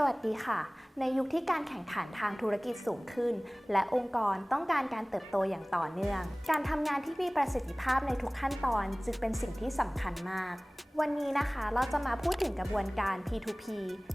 สวัสดีค่ะ ในยุคที่การแข่งขันทางธุรกิจสูงขึ้น และองค์กรต้องการการเติบโตอย่างต่อเนื่อง การทำงานที่มีประสิทธิภาพในทุกขั้นตอนจึงเป็นสิ่งที่สำคัญมาก วันนี้นะคะเราจะมาพูดถึงกระบวนการ P2P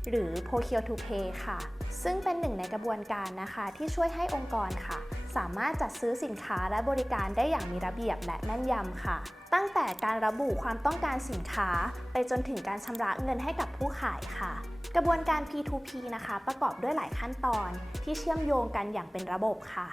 หรือ Procure to Pay ค่ะ ซึ่งเป็นหนึ่งในกระบวนการนะคะที่ช่วยให้องค์กรค่ะ สามารถจัดซื้อสินค้าและบริการได้อย่างมีระเบียบและแม่นยำค่ะ ตั้งแต่การระบุความต้องการสินค้า ไปจนถึงการชำระเงินให้กับผู้ขายค่ะกระบวนการ P2P นะคะ ประกอบด้วยหลายขั้นตอนที่เชื่อมโยงกันอย่างเป็นระบบค่ะ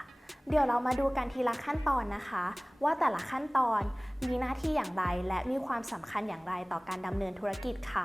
เดี๋ยวเรามาดูกันทีละขั้นตอนนะคะ ว่าแต่ละขั้นตอนมีหน้าที่อย่างไรและมีความสำคัญอย่างไรต่อการดำเนินธุรกิจค่ะ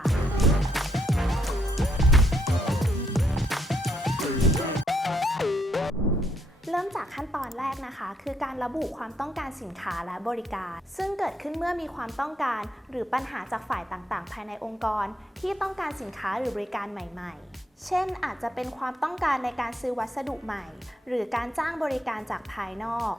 จากขั้นตอนแรกนะคะ คือการระบุความต้องการสินค้าและบริการ ซึ่งเกิดขึ้นเมื่อมีความต้องการ หรือปัญหาจากฝ่ายต่างๆ ภายในองค์กร ที่ต้องการสินค้าหรือบริการใหม่ ๆ เช่น อาจจะเป็นความต้องการในการซื้อวัสดุใหม่ หรือการจ้างบริการจากภายนอก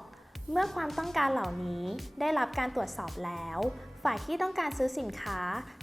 เมื่อความต้องการเหล่านี้ได้รับการตรวจสอบแล้ว ฝ่ายที่ต้องการซื้อสินค้า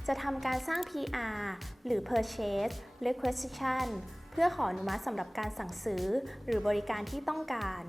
จะทำการสร้าง PR หรือ Purchase Requisition เพื่อขออนุมัติสำหรับการสั่งซื้อ หรือบริการที่ต้องการ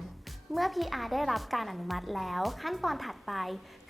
เมื่อ PR ได้รับการอนุมัติแล้ว ขั้นตอนถัดไป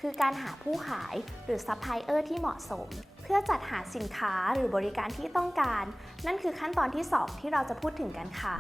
คือการหาผู้ขายหรือซัพพลายเออร์ที่เหมาะสม เพื่อจัดหาสินค้าหรือบริการที่ต้องการ นั่นคือขั้นตอนที่ 2 ที่เราจะพูดถึงกันค่ะ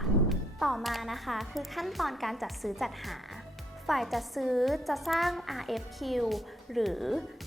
ต่อมานะคะคือขั้นตอนการจัดซื้อจัดหาฝ่ายจัดซื้อจะสร้าง RFQ หรือ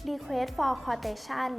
Request for Quotation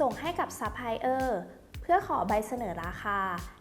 ส่งให้กับ Supplier เพื่อขอใบเสนอราคา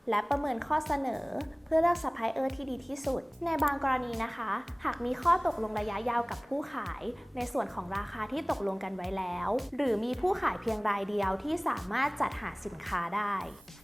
และประเมินข้อเสนอ เพื่อเลือก Supplier ที่ดีที่สุด ในบางกรณีนะคะ หากมีข้อตกลงระยะยาวกับผู้ขาย ในส่วนของราคาที่ตกลงกันไว้แล้ว หรือมีผู้ขายเพียงรายเดียวที่สามารถจัดหาสินค้าได้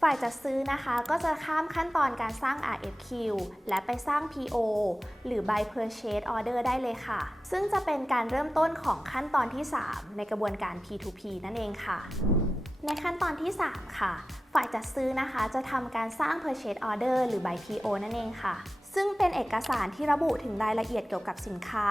ฝ่ายจัดซื้อนะคะก็จะข้ามขั้นตอนการสร้าง RFQ และไปสร้าง PO หรือ Buy Purchase Order ได้เลยค่ะ ซึ่งจะเป็นการเริ่มต้นของขั้นตอนที่ 3 ในกระบวนการ P2P นั่นเองค่ะ ในขั้นตอนที่ 3 ค่ะ ฝ่ายจัดซื้อนะคะ จะทำการสร้าง Purchase Order หรือ Buy PO นั่นเองค่ะ ซึ่งเป็นเอกสารที่ระบุถึงรายละเอียดเกี่ยวกับสินค้า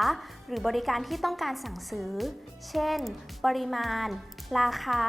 หรือบริการที่ต้องการสั่งซื้อ เช่น ปริมาณ ราคา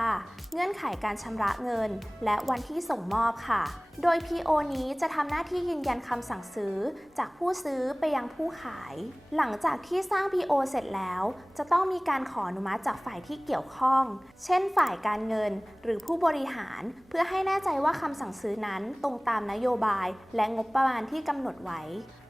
เงื่อนไขการชำระเงิน และวันที่ส่งมอบค่ะ โดย PO นี้จะทำหน้าที่ยืนยันคำสั่งซื้อ จากผู้ซื้อไปยังผู้ขาย หลังจากที่สร้าง PO เสร็จแล้ว จะต้องมีการขออนุมัติจากฝ่ายที่เกี่ยวข้อง เช่น ฝ่ายการเงิน หรือผู้บริหาร เพื่อให้แน่ใจว่าคำสั่งซื้อนั้นตรงตามนโยบาย และงบประมาณที่กำหนดไว้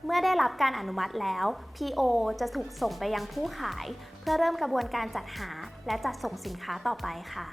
เมื่อได้รับการอนุมัติแล้ว PO จะถูกส่งไปยังผู้ขาย เพื่อเริ่มกระบวนการจัดหาและจัดส่งสินค้าต่อไปค่ะ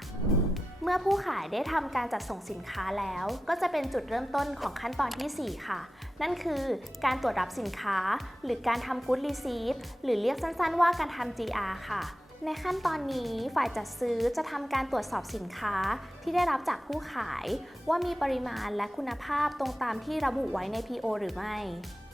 เมื่อผู้ขายได้ทำการจัดส่งสินค้าแล้ว ก็จะเป็นจุดเริ่มต้นของขั้นตอนทีสี่4 ค่ะ นั่นคือการตรวจรับสินค้า หรือการทำ Good Receipt หรือเรียกสั้นๆว่าการทำ GR ค่ะ ในขั้นตอนนี้ฝ่ายจัดซื้อจะทำการตรวจสอบสินค้าที่ได้รับจากผู้ขาย ว่ามีปริมาณและคุณภาพตรงตามที่ระบุไว้ใน PO หรือไม่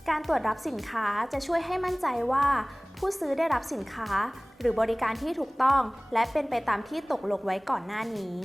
การตรวจรับสินค้าจะช่วยให้มั่นใจว่า ผู้ซื้อได้รับสินค้า หรือบริการที่ถูกต้อง และเป็นไปตามที่ตกลงไว้ก่อนหน้านี้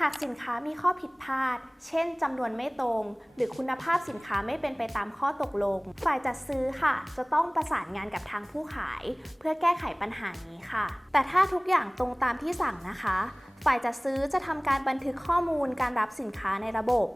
หากสินค้ามีข้อผิดพลาด เช่นจำนวนไม่ตรง หรือคุณภาพสินค้าไม่เป็นไปตามข้อตกลง ฝ่ายจัดซื้อค่ะ จะต้องประสานงานกับทางผู้ขาย เพื่อแก้ไขปัญหานี้ค่ะ แต่ถ้าทุกอย่างตรงตามที่สั่งนะคะ ฝ่ายจัดซื้อจะทำการบันทึกข้อมูลการรับสินค้าในระบบ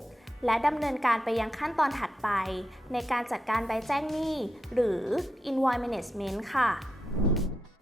และดำเนินการไปยังขั้นตอนถัดไป ในการจัดการใบแจ้งหนี้ หรือ invoice management ค่ะ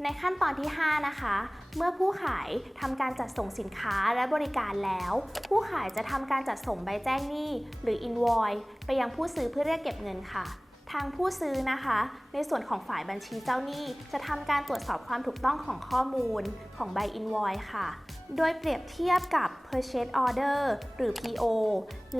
ในขั้นตอนที่ 5 นะคะ เมื่อผู้ขายทำการจัดส่งสินค้าและบริการแล้ว ผู้ขายจะทำการจัดส่งใบแจ้งหนี้ หรือ invoice ไปยังผู้ซื้อเพื่อเรียกเก็บเงินค่ะ ทางผู้ซื้อนะคะ ในส่วนของฝ่ายบัญชีเจ้าหนี้ จะทำการตรวจสอบความถูกต้องของข้อมูลของใบ invoice ค่ะ โดยเปรียบเทียบกับ purchase order หรือ PO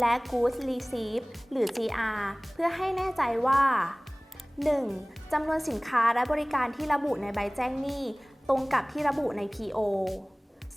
และ goods receipt หรือ GR เพื่อให้แน่ใจว่า 1. จำนวนสินค้าและบริการที่ระบุในใบแจ้งหนี้ ตรงกับที่ระบุใน PO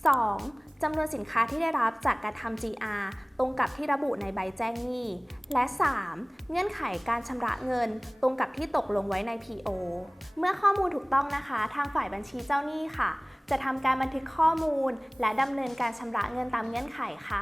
2. จำนวนสินค้าที่ได้รับจากการทำ GR ตรงกับที่ระบุในใบแจ้งหนี้ และ 3. เงื่อนไขการชำระเงิน ตรงกับที่ตกลงไว้ใน PO เมื่อข้อมูลถูกต้องนะคะ ทางฝ่ายบัญชีเจ้าหนี้ค่ะ จะทำการบันทึกข้อมูล และดำเนินการชำระเงินตามเงื่อนไขค่ะ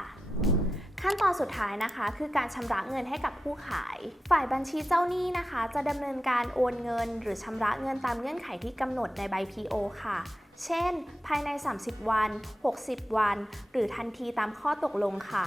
ขั้นตอนสุดท้ายนะคะ คือการชำระเงินให้กับผู้ขาย ฝ่ายบัญชีเจ้าหนี้นะคะ จะดำเนินการโอนเงิน หรือชำระเงินตามเงื่อนไขที่กำหนดในใบ PO ค่ะ เช่น ภายใน 30 วัน 60 วัน หรือทันทีตามข้อตกลงค่ะ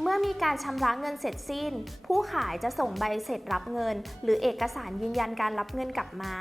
เมื่อมีการชำระเงินเสร็จสิ้น ผู้ขายจะส่งใบเสร็จรับเงิน หรือเอกสารยืนยันการรับเงินกลับมา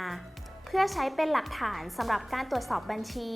เพื่อใช้เป็นหลักฐานสำหรับการตรวจสอบบัญชี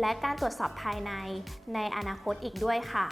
และการตรวจสอบภายในในอนาคตอีกด้วยค่ะ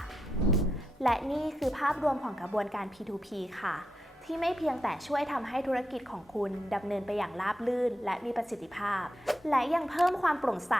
และนี่คือภาพรวมของกระบวนการ P2P ค่ะ ที่ไม่เพียงแต่ช่วยทำให้ธุรกิจของคุณดำเนินไปอย่างราบรื่น และมีประสิทธิภาพ และยังเพิ่มความโปร่งใส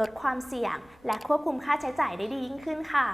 ลดความเสี่ยง และควบคุมค่าใช้จ่ายได้ดียิ่งขึ้นค่ะ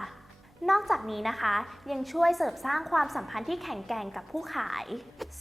นอกจากนี้นะคะ ยังช่วยเสริมสร้างความสัมพันธ์ที่แข็งแกร่งกับผู้ขาย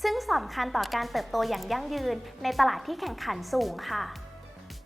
ซึ่งสำคัญต่อการเติบโตอย่างยั่งยืนในตลาดที่แข่งขันสูงค่ะ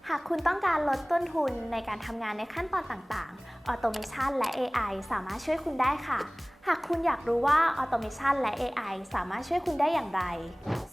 หากคุณต้องการลดต้นทุนในการทำงานในขั้นตอนต่างๆ Automation และ AI สามารถช่วยคุณได้ค่ะ หากคุณอยากรู้ว่า Automation และ AI สามารถช่วยคุณได้อย่างไร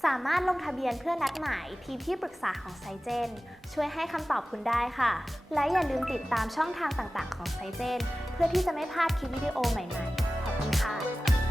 สามารถลงทะเบียนเพื่อนัดหมายทีมที่ปรึกษาของไซเจนช่วยให้คำตอบคุณได้ค่ะ และอย่าลืมติดตามช่องทางต่างๆ ของไซเจนเพื่อที่จะไม่พลาดคลิปวิดีโอใหม่ๆ ขอบคุณค่ะ